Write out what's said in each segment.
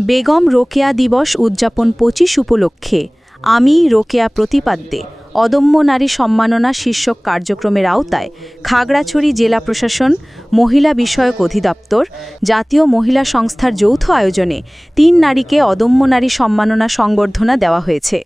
বেগম রোকেয়া দিবস উদযাপন পঁচিশ উপলক্ষে, আমি রোকেয়া প্রতিপাদ্যে, অদম্য নারী সম্মাননা শীর্ষক কার্যক্রমের আওতায়, খাগড়াছড়ি জেলা প্রশাসন, মহিলা বিষয়ক অধিদপ্তর, জাতীয় মহিলা সংস্থার যৌথ আয়োজনে তিন নারীকে অদম্য নারী সম্মাননা সংবর্ধনা দেওয়া হয়েছে।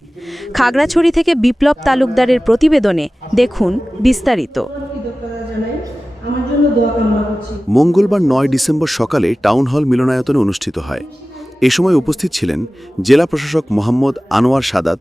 খাগড়াছড়ি থেকে বিপ্লব তালুকদারের প্রতিবেদনে দেখুন বিস্তারিত। মঙ্গলবার নয় ডিসেম্বর সকালে টাউন হল মিলনায়তনে অনুষ্ঠিত হয়। এ সময় উপস্থিত ছিলেন জেলা প্রশাসক মোহাম্মদ আনোয়ার সাদাত,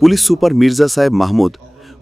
পুলিশ সুপার মির্জা সাহেব মাহমুদ,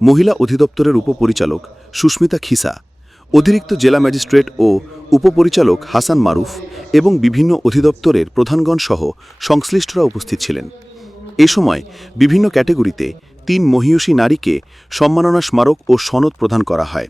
মহিলা অধিদপ্তরের উপপরিচালক সুস্মিতা খিসা, অতিরিক্ত জেলা ম্যাজিস্ট্রেট ও উপপরিচালক হাসান মারুফ এবং বিভিন্ন অধিদপ্তরের প্রধানগণ সহ সংশ্লিষ্টরা উপস্থিত ছিলেন। এ সময় বিভিন্ন ক্যাটেগরিতে তিন মহিয়সী নারীকে সম্মাননা স্মারক ও সনদ প্রদান করা হয়।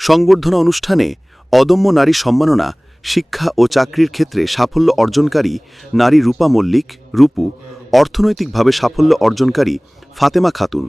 সংবর্ধনা অনুষ্ঠানে অদম্য নারী সম্মাননা শিক্ষা ও চাকরির ক্ষেত্রে সাফল্য অর্জনকারী নারী রূপা মল্লিক, রূপু, অর্থনৈতিকভাবে সাফল্য অর্জনকারী ফাতেমা খাতুন,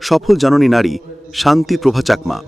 সফল জাননী নারী শান্তি প্রভা চাকমা।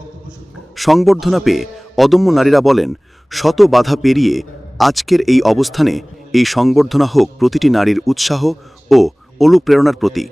সংবর্ধনা পেয়ে অদম্য নারীরা বলেন, শত বাধা পেরিয়ে আজকের এই অবস্থানে এই সংবর্ধনা হোক প্রতিটি নারীর উৎসাহ ও অনুপ্রেরণার প্রতীক।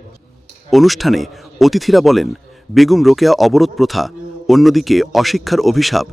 অনুষ্ঠানে অতিথিরা বলেন, বেগম রোকেয়া অবরোধ প্রথা অন্যদিকে অশিক্ষার অভিশাপ,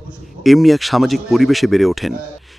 এমনি এক সামাজিক পরিবেশে বেড়ে ওঠেন।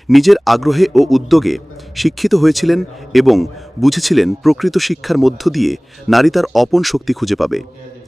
নিজের আগ্রহে ও উদ্যোগে শিক্ষিত হয়েছিলেন এবং বুঝেছিলেন প্রকৃত শিক্ষার মধ্য দিয়ে নারী তার অপন শক্তি খুঁজে পাবে।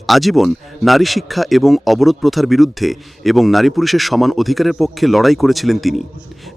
আজীবন নারী শিক্ষা এবং অবরোধ প্রথার বিরুদ্ধে এবং নারী পুরুষের সমান অধিকারের পক্ষে লড়াই করেছিলেন তিনি।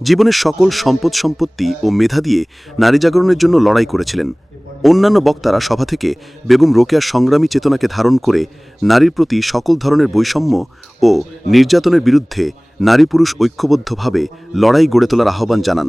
জীবনের সকল সম্পদ সম্পত্তি ও মেধা দিয়ে নারী জাগরণের জন্য লড়াই করেছিলেন। অন্যান্য বক্তারা সভা থেকে বেগম রোকেয়ার সংগ্রামী চেতনাকে ধারণ করে নারীর প্রতি সকল ধরনের বৈষম্য ও নির্যাতনের বিরুদ্ধে নারী পুরুষ ঐক্যবদ্ধভাবে লড়াই গড়ে তোলার আহ্বান জানান।